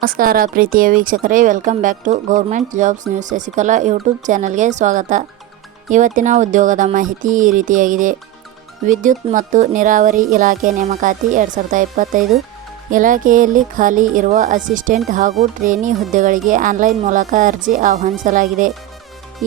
ನಮಸ್ಕಾರ ಪ್ರೀತಿಯ ವೀಕ್ಷಕರೇ welcome back to government jobs news Shashikala YouTube ಚಾನಲ್ಗೆ ಸ್ವಾಗತ. ಇವತ್ತಿನ ಉದ್ಯೋಗದ ಮಾಹಿತಿ ಈ ರೀತಿಯಾಗಿದೆ. ವಿದ್ಯುತ್ ಮತ್ತು ನೀರಾವರಿ ಇಲಾಖೆ ನೇಮಕಾತಿ ಎರಡು ಸಾವಿರದ ಇಪ್ಪತ್ತೈದು ಇಲಾಖೆಯಲ್ಲಿ ಖಾಲಿ ಇರುವ ಅಸಿಸ್ಟೆಂಟ್ ಹಾಗೂ ಟ್ರೇನಿ ಹುದ್ದೆಗಳಿಗೆ ಆನ್ಲೈನ್ ಮೂಲಕ ಅರ್ಜಿ ಆಹ್ವಾನಿಸಲಾಗಿದೆ.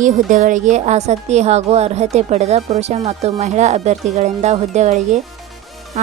ಈ ಹುದ್ದೆಗಳಿಗೆ ಆಸಕ್ತಿ ಹಾಗೂ ಅರ್ಹತೆ ಪಡೆದ ಪುರುಷ ಮತ್ತು ಮಹಿಳಾ ಅಭ್ಯರ್ಥಿಗಳಿಂದ ಹುದ್ದೆಗಳಿಗೆ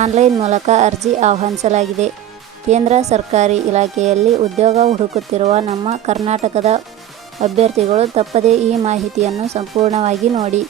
ಆನ್ಲೈನ್ ಮೂಲಕ ಅರ್ಜಿ ಆಹ್ವಾನಿಸಲಾಗಿದೆ. ಕೇಂದ್ರ ಸರ್ಕಾರಿ ಇಲಾಖೆಯಲ್ಲಿ ಉದ್ಯೋಗ ಹುಡುಕುತ್ತಿರುವ ನಮ್ಮ ಕರ್ನಾಟಕದ ಅಭ್ಯರ್ಥಿಗಳು ತಪ್ಪದೇ ಈ ಮಾಹಿತಿಯನ್ನು ಸಂಪೂರ್ಣವಾಗಿ ನೋಡಿ.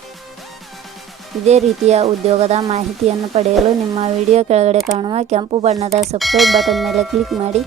ಇದೇ ರೀತಿಯ ಉದ್ಯೋಗದ ಮಾಹಿತಿಯನ್ನು ಪಡೆಯಲು ನಿಮ್ಮ ವಿಡಿಯೋ ಕೆಳಗಡೆ ಕಾಣುವ ಕೆಂಪು ಬಣ್ಣದ ಸಬ್ಸ್ಕ್ರೈಬ್ ಬಟನ್ ಮೇಲೆ ಕ್ಲಿಕ್ ಮಾಡಿ.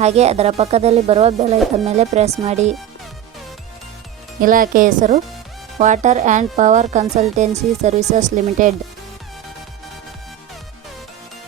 ಹಾಗೆ ಅದರ ಪಕ್ಕದಲ್ಲಿ ಬರುವ ಬೆಲ್ ಐಕನ್ ಮೇಲೆ ಪ್ರೆಸ್ ಮಾಡಿ. ಇಲಾಖೆ ಹೆಸರು water and power consultancy services limited.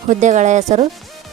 ಹುದ್ದೆಗಳ ಹೆಸರು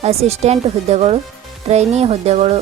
ಅಸಿಸ್ಟೆಂಟ್ ಹುದ್ದೆಗಳು, ಟ್ರೈನಿ ಹುದ್ದೆಗಳು.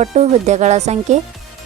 ಒಟ್ಟು ಹುದ್ದೆಗಳ ಸಂಖ್ಯೆ,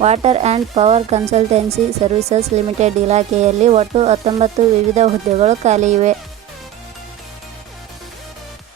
water and power consultancy services limited ಇಲಾಖೆಯಲ್ಲಿ ಒಟ್ಟು ಹತ್ತೊಂಬತ್ತು ವಿವಿಧ ಹುದ್ದೆಗಳು ಖಾಲಿ ಇವೆ.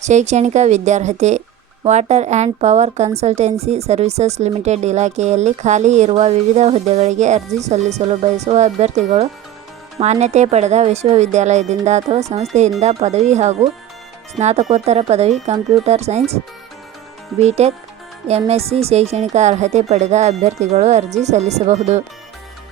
ಶೈಕ್ಷಣಿಕ ವಿದ್ಯಾರ್ಹತೆ, water and power consultancy services limited ಇಲಾಖೆಯಲ್ಲಿ ಖಾಲಿ ಇರುವ ವಿವಿಧ ಹುದ್ದೆಗಳಿಗೆ ಅರ್ಜಿ ಸಲ್ಲಿಸಲು ಬಯಸುವ ಅಭ್ಯರ್ಥಿಗಳು ಮಾನ್ಯತೆ ಪಡೆದ ವಿಶ್ವವಿದ್ಯಾಲಯದಿಂದ ಅಥವಾ ಸಂಸ್ಥೆಯಿಂದ ಪದವಿ ಹಾಗೂ ಸ್ನಾತಕೋತ್ತರ ಪದವಿ, computer science B Tech M S C ಶೈಕ್ಷಣಿಕ ಅರ್ಹತೆ ಪಡೆದ ಅಭ್ಯರ್ಥಿಗಳು ಅರ್ಜಿ ಸಲ್ಲಿಸಬಹುದು.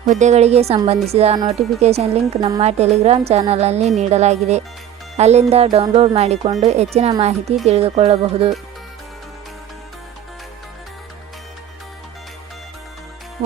ಹುದ್ದೆಗಳಿಗೆ ಸಂಬಂಧಿಸಿದ ನೋಟಿಫಿಕೇಷನ್ ಲಿಂಕ್ ನಮ್ಮ ಟೆಲಿಗ್ರಾಮ್ ಚಾನಲಲ್ಲಿ ನೀಡಲಾಗಿದೆ. ಅಲ್ಲಿಂದ ಡೌನ್ಲೋಡ್ ಮಾಡಿಕೊಂಡು ಹೆಚ್ಚಿನ ಮಾಹಿತಿ ತಿಳಿದುಕೊಳ್ಳಬಹುದು.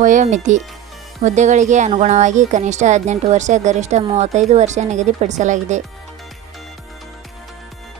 ವಯೋಮಿತಿ. ಹುದ್ದೆಗಳಿಗೆ ಅನುಗುಣವಾಗಿ ಕನಿಷ್ಠ ಹದಿನೆಂಟು ವರ್ಷ, ಗರಿಷ್ಠ ಮೂವತ್ತೈದು ವರ್ಷ ನಿಗದಿಪಡಿಸಲಾಗಿದೆ.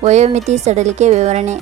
ವಯೋಮಿತಿ ಸಡಿಲಿಕೆ ವಿವರಣೆ.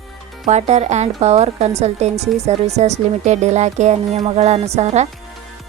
Water and power consultancy services limited ಇಲಾಖೆಯ ನಿಯಮಗಳ ಅನುಸಾರ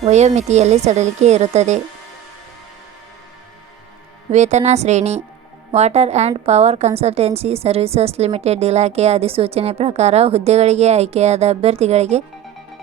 ವಯೋಮಿತಿಯಲ್ಲಿ ಸಡಿಲಿಕೆ ಇರುತ್ತದೆ. ವೇತನ ಶ್ರೇಣಿ. Water and power consultancy services limited ಇಲಾಖೆಯ ಅಧಿಸೂಚನೆ ಪ್ರಕಾರ ಹುದ್ದೆಗಳಿಗೆ ಆಯ್ಕೆಯಾದ ಅಭ್ಯರ್ಥಿಗಳಿಗೆ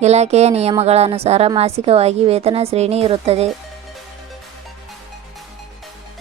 ಇಲಾಖೆಯ ನಿಯಮಗಳ ಅನುಸಾರ ಮಾಸಿಕವಾಗಿ ವೇತನ ಶ್ರೇಣಿ ಇರುತ್ತದೆ.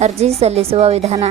ಅರ್ಜಿ ಸಲ್ಲಿಸುವ ವಿಧಾನ.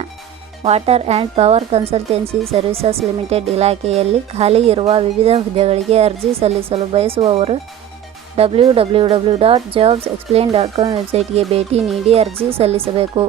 Water and power consultancy services limited ಇಲಾಖೆಯಲ್ಲಿ ಖಾಲಿ ಇರುವ ವಿವಿಧ ಹುದ್ದೆಗಳಿಗೆ ಅರ್ಜಿ ಸಲ್ಲಿಸಲು ಬಯಸುವವರು W W W dot jobs explain dot com ವೆಬ್ಸೈಟ್ಗೆ ಭೇಟಿ ನೀಡಿ ಅರ್ಜಿ ಸಲ್ಲಿಸಬೇಕು.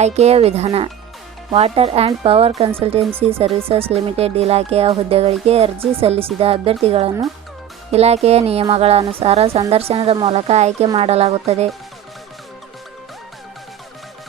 ಆಯ್ಕೆಯ ವಿಧಾನ, water and power consultancy services limited ಇಲಾಖೆಯ ಹುದ್ದೆಗಳಿಗೆ ಅರ್ಜಿ ಸಲ್ಲಿಸಿದ ಅಭ್ಯರ್ಥಿಗಳನ್ನು ಇಲಾಖೆಯ ನಿಯಮಗಳ ಅನುಸಾರ ಸಂದರ್ಶನದ ಮೂಲಕ ಆಯ್ಕೆ ಮಾಡಲಾಗುತ್ತದೆ.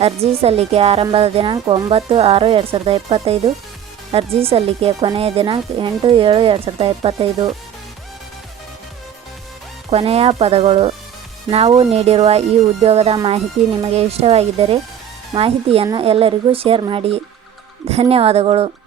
ಅರ್ಜಿ ಸಲ್ಲಿಕೆ ಆರಂಭದ ದಿನಾಂಕ ಒಂಬತ್ತು ಆರು ಎರಡು ಸಾವಿರದ ಇಪ್ಪತ್ತೈದು. ಅರ್ಜಿ ಸಲ್ಲಿಕೆ ಕೊನೆಯ ದಿನಾಂಕ ಎಂಟು ಏಳು ಎರಡು ಸಾವಿರದ ಇಪ್ಪತ್ತೈದು. ಕೊನೆಯ ಪದಗಳು. ನಾವು ನೀಡಿರುವ ಈ ಉದ್ಯೋಗದ ಮಾಹಿತಿ ನಿಮಗೆ ಇಷ್ಟವಾಗಿದ್ದರೆ ಮಾಹಿತಿಯನ್ನು ಎಲ್ಲರಿಗೂ ಶೇರ್ ಮಾಡಿ. ಧನ್ಯವಾದಗಳು.